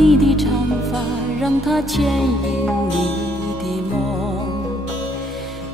你的长发，让它牵引你的梦。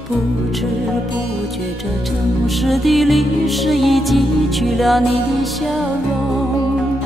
不知不觉，这城市的历史已记取了你的笑容。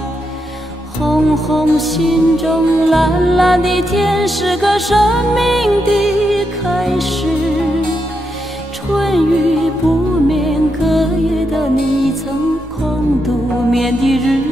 红红心中，蓝蓝的天，是个生命的开始。春雨不眠，隔夜的你曾空独眠的日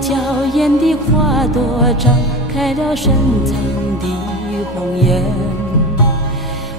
娇艳的花朵张开了深藏的红颜。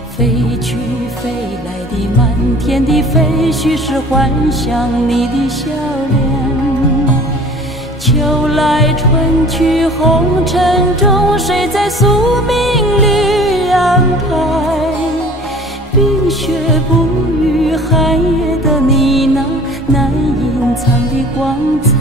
飞去飞来的满天的飞絮，是幻想你的笑脸。秋来春去红尘中，谁在宿命里安排？冰雪不语，寒夜的你那难隐藏的光彩。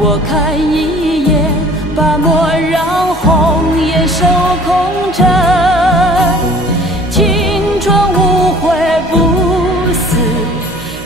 我看一眼，把莫让红颜守空枕。青春无悔不死，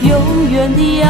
永远的爱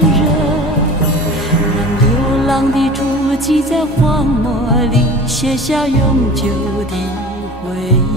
人，让流。浪的足迹在荒漠里写下永久的回忆，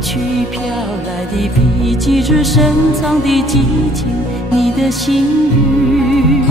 去飘来的笔迹是深藏的激情，你的心语。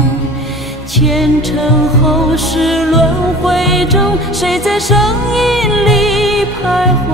前尘后世轮回中，谁在声音里徘徊？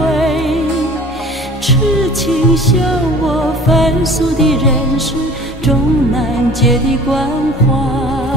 痴情笑我凡俗的人世。终难解的关怀。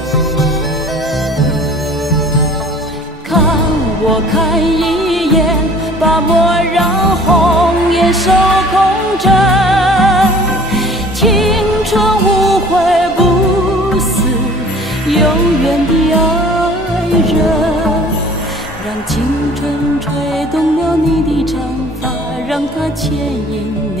让青春吹动了你的长发，让它牵引你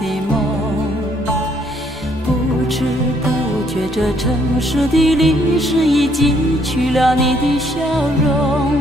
的梦。不知不觉，这城市的历史已记取了你的笑容。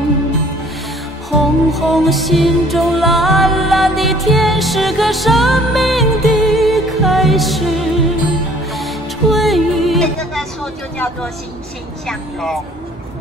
红红心中，蓝蓝的天，是个生命的开始。春雨。这棵树就叫做欣欣向荣，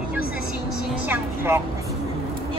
也就是欣欣向荣，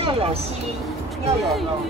又有欣又有荣，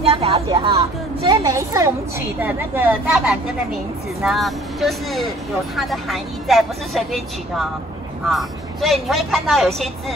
这样了解哈。所以每一次我们取的那个大板根的名字呢，就是有它的含义在，不是随便取的啊。所以你会看到有些字。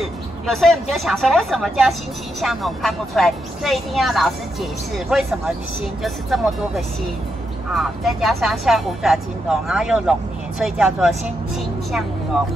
有时候你就想说，为什么叫欣欣向荣？看不出来，所以一定要老师解释为什么心就是这么多个心啊，再加上像五爪金龙，然后又龙年，所以叫做欣欣向荣。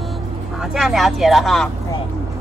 好，这样了解了哈。对，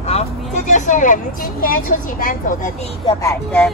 好，这就是我们今天初级班走的第一个板分。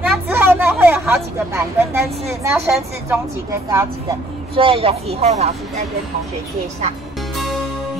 那之后呢，会有好几个板分，但是那算是中级跟高级的，所以容以后老师再跟同学介绍。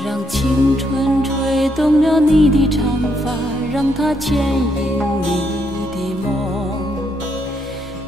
让青春吹动了你的长发，让它牵引你的梦。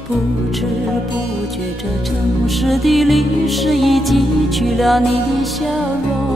不知不觉，这城市的历史已记取了你的笑容。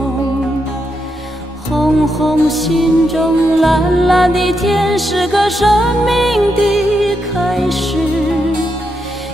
红心中，蓝蓝的天，是个生命的开始。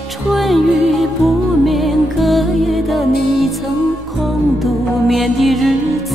春雨不眠，隔夜的你曾空独眠的日子，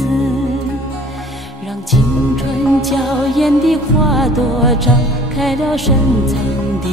让青春娇艳的花朵张开了深藏的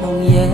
红颜。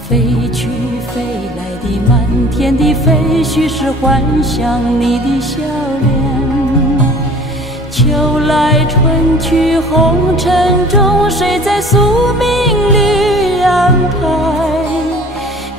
飞去飞来的满天的飞絮，是幻想你的笑脸。秋来春去红尘中谁在宿命里安排？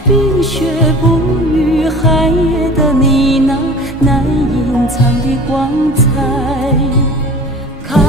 冰雪不语寒夜的你那难隐藏的光彩。看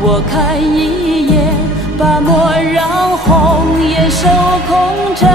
我看一眼吧莫让红颜守空枕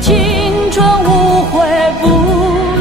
青春无悔不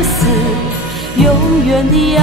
死永远的爱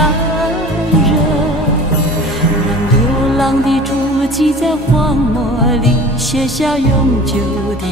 浪的足迹在荒漠里写下永久的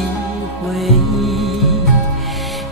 回忆。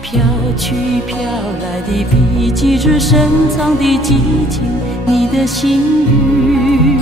飘去飘来的笔迹，是深藏的激情，你的心语。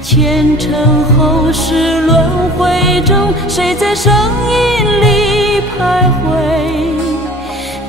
前尘后世轮回中，谁在声音里徘徊？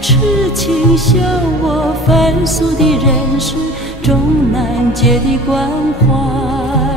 痴情笑我凡俗的人世，终难解的关怀。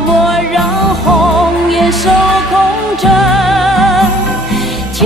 莫让红颜守空枕。青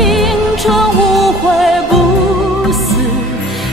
春无悔不死，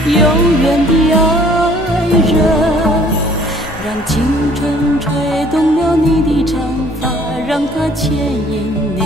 永远的爱人。让青春吹动了你的长发，让它牵引你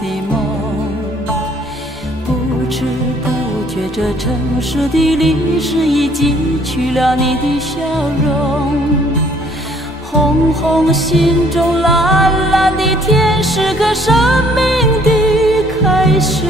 的梦。不知不觉，这城市的历史已记取了你的笑容。红红心中，蓝蓝的天是个生命的开始。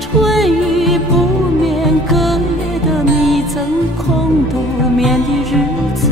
春雨不眠，隔夜的你曾空独眠的日子。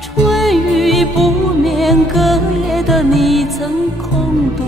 春雨不眠，隔夜的你曾空独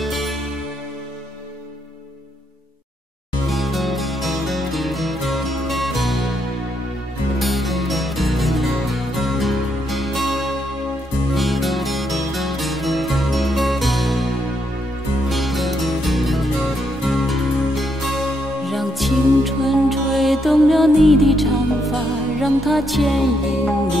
动了你的长发，让它牵引你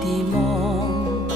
的梦。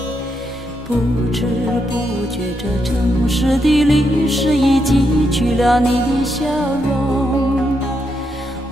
不知不觉，这城市的历史已记取了你的笑容。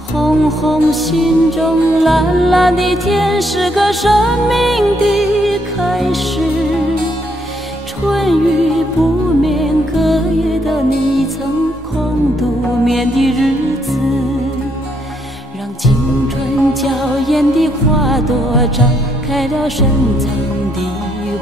红红心中，蓝蓝的天是个生命的开始。春雨不眠，隔夜的你曾空独眠的日子。青春娇艳的花朵，张开了深藏的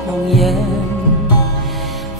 红颜。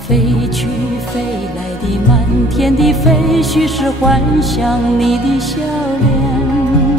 飞去飞来的满天的飞絮，是幻想你的笑脸。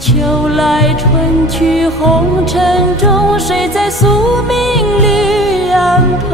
秋来春去红尘中，谁在宿命里安排？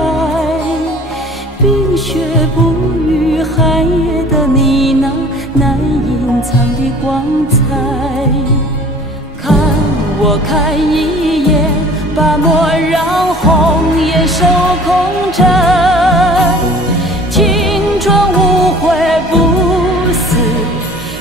冰雪不语，寒夜的你那难隐藏的光彩。开看我看一眼，把莫让红颜守空枕。青春无悔不死，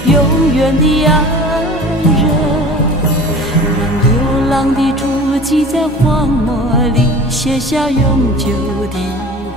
永远的爱人。让流浪的足迹在荒漠里写下永久的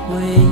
回忆。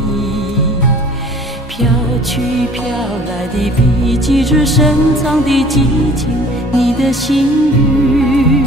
飘去飘来的笔迹，是深藏的激情，你的心语。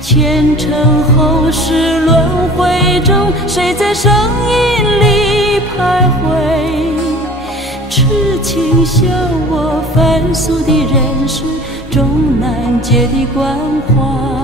前尘后世轮回中，谁在声音里徘徊？痴情笑我凡俗的人世，终难解的关怀。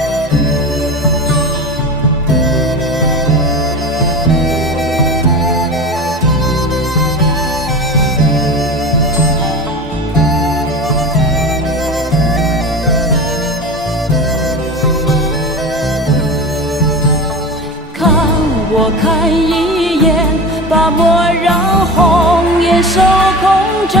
莫让红颜守空枕。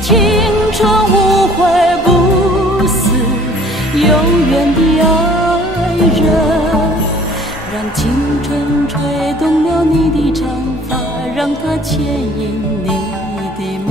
青春无悔不死，永远的爱人。让青春吹动了你的长发，让它牵引你的梦。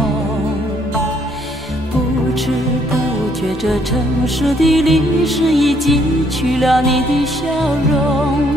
不知不觉，这城市的历史已记取了你的笑容。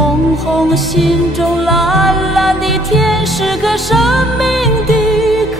红红心中，蓝蓝的天，是个生命的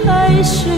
开始。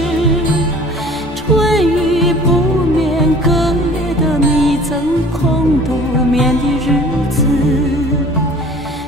春雨不眠，隔夜的你曾空独眠的日子。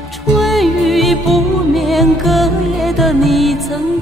春雨不眠，隔夜的你曾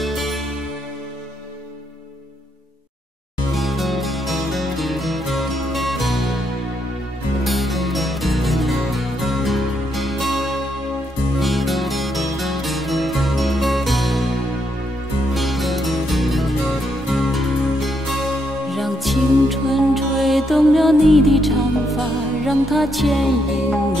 你的长发，让它牵引你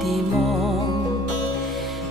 的梦。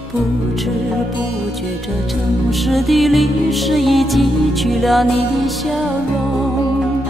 不知不觉，这城市的历史已记取了你的笑容。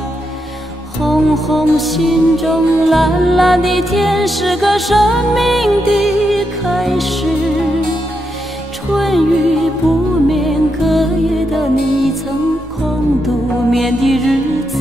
红红心中，蓝蓝的天，是个生命的开始。春雨不眠，隔夜的你曾空独眠的日子，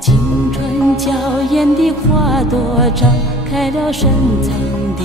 青春娇艳的花朵张开了深藏的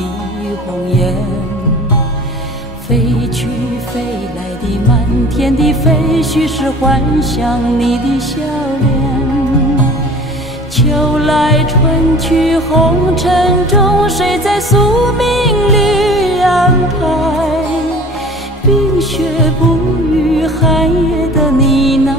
红颜。飞去飞来的满天的飞絮，是幻想你的笑脸。秋来春去红尘中，谁在宿命里安排？冰雪不语，寒夜的你那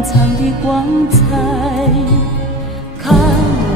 隐藏的光彩。看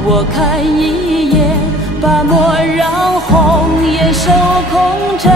我看一眼，把莫让红颜守空枕。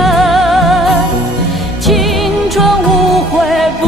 青春无悔不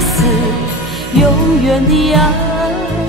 死，永远的爱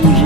人。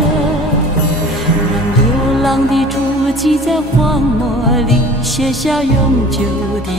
让流浪的足迹在荒漠里写下永久的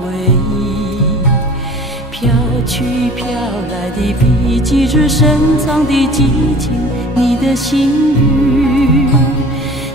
回忆。去飘来的笔迹，是深藏的激情，你的心语。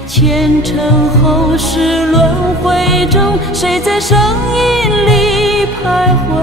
前尘后世轮回中，谁在声音里徘徊？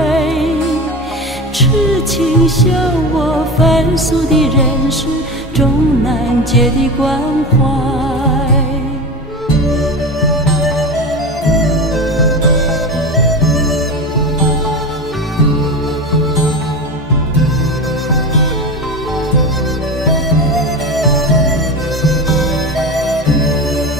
痴情笑我凡俗的人世终难解的关怀。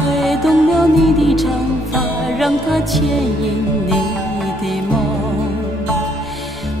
吹动了你的长发，让它牵引你的梦。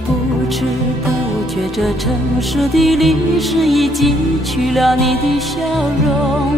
不知不觉，这城市的历史已记取了你的笑容。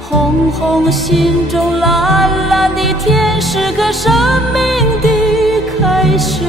红红心中，蓝蓝的天，是个生命的开始。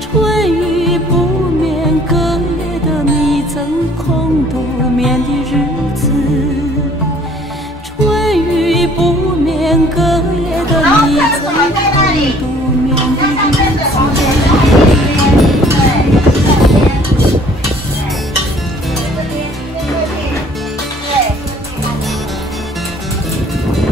春雨不眠，隔夜的你曾空独眠的日不眠，隔夜的你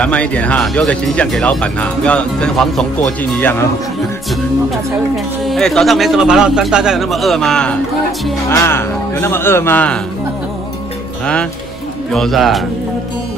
夹慢一点哈，留个形象给老板哈，不要跟蝗虫过境一样啊。哎，早上没什么爬到山，大家有那么饿吗？啊，有那么饿吗？啊，有是吧？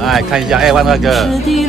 哎，看一下，哎，万大哥，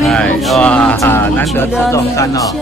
哎，哇，难得吃这种山哦。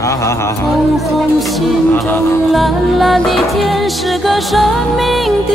好好好好。红红心中蓝蓝的天是个生命的。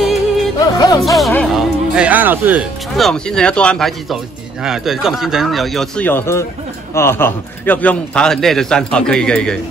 哎，安老师，这种行程要多安排几种。哎，对，这种行程有有吃有喝，哦，又不用爬很累的山，好，可以可以可以。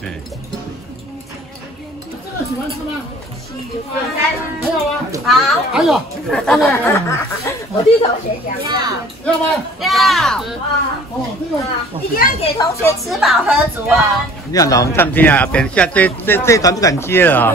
对。这个喜欢吃吗？喜欢。还有吗？好。还有。我替同学讲要。要吗？要。哦，一定要给同学吃饱喝足哦。你看老王唱听啊，等一下这这这团不敢接了啊。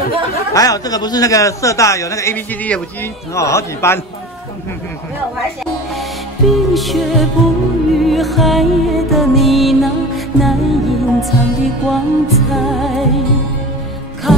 还有这个不是那个社大有那个 A B C D F G 哦，好几班。没有，我还想。冰雪不语，寒夜的你那难隐藏的光彩。看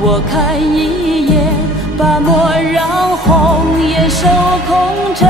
我看一眼，把莫让红颜守空枕。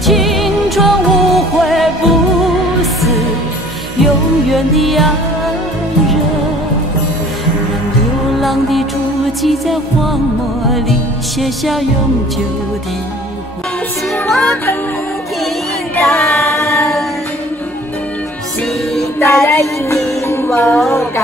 青春无悔不死，永远的爱人。让流浪的足迹在荒漠里写下永久的。是我更平淡，时代已经无同，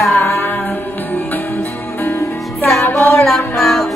查某人嘛有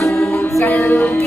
自己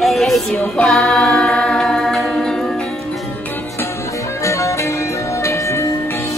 的想法。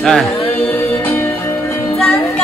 哎。查某人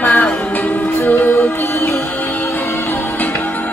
嘛有自己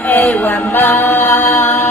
的愿望，我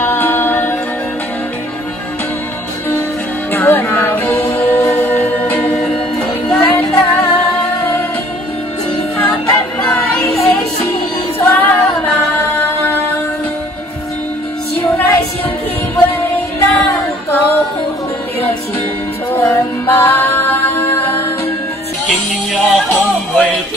风未停，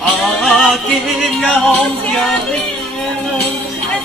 啊，今夜风未停，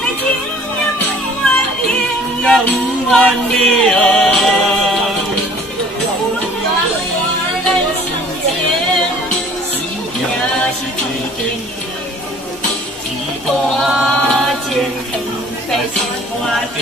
今夜不愿停，也不愿停。我人世间，也是一点一段情，在心花间，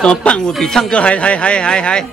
怎么伴舞比唱歌还 还还还还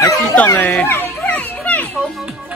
还激动嘞？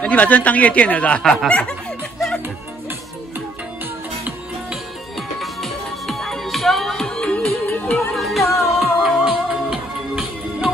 哎，你把这当夜店了是吧？如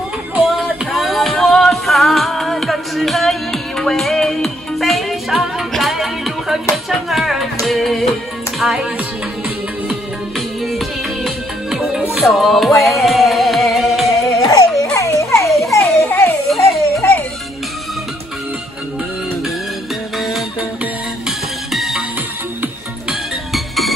果他更是以为悲伤该如何全身而退？爱情。所谓，嘿嘿嘿嘿嘿嘿嘿。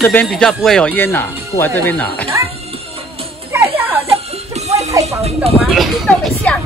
这边比较不会有烟呐，过来这边呐。看一下，好像就不会太饱，你懂吗？动的像。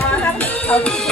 啊，好，好。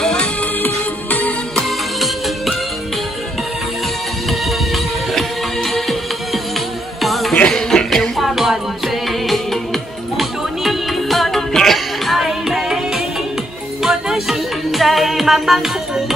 慢慢哭。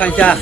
看一下，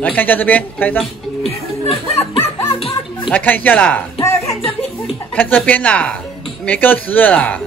来看一下这边，看一张。来看一下啦。来看这边。看这边啦，没歌词了啦。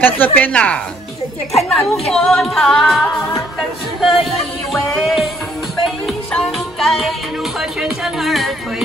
看这边啦。姐姐看那边。他当时何以为？悲伤该如何全身而退？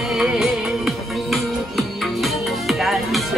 你的干脆，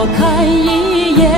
我看一眼，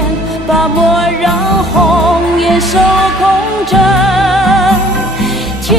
把莫让红颜守空枕。青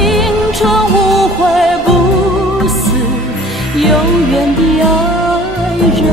春无悔不死，永远的爱人。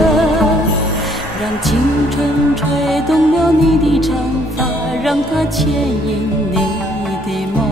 让青春吹动了你的长发，让它牵引你的梦。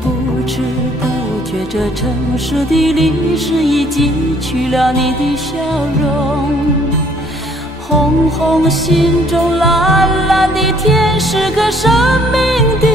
不知不觉，这城市的历史已记取了你的笑容。红红心中，蓝蓝的天，是个生命的